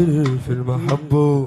كتر في المحبة.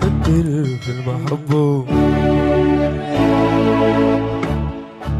كتر في المحبة.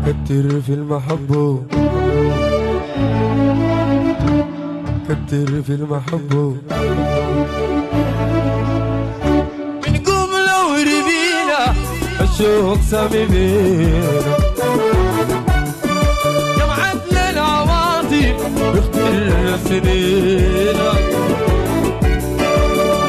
كتر في المحبة. كتر في المحبة. بنقوم لو رمينا الشوق سامي بينا. جمعتنا العواطف سنينا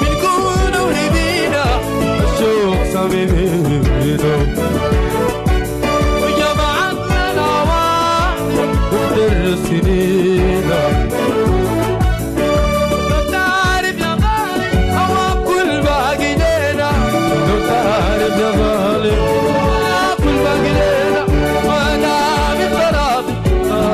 بنقوم لو رمينا الشوق سامي بينا وجمعتنا العواطف بختر سنينا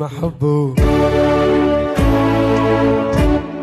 المحبة.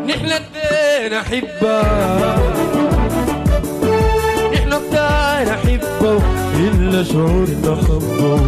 نحن اثنين أحبة. نحن اثنين أحبة إلا شعورنا خبة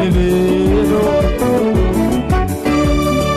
حبيبينا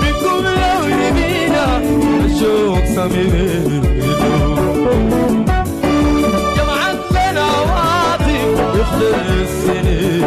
بنقول لو يبينا نشوف حبيبينا جمعت لنا عواطف يخلق السنين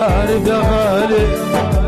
تعرف يا غالي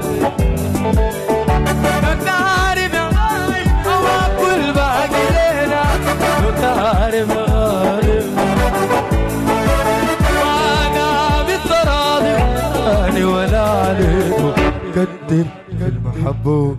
كتر في المحبة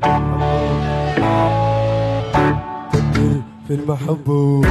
كتر في المحبة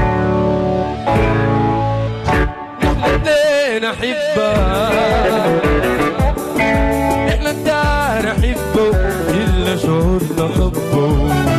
الاثنين احبه إحنا أحبه إلا شعورنا حبه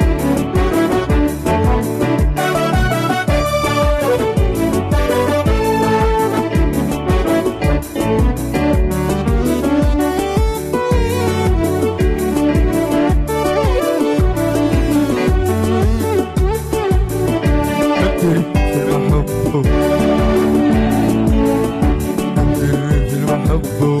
حبه.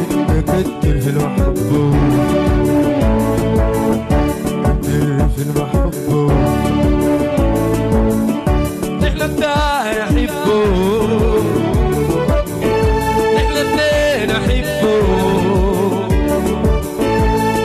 انت كتر في نحن الدار احبه نحن الاثنين احبه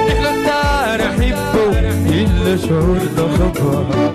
نحن الدار احبه إلا شعور ده خطأ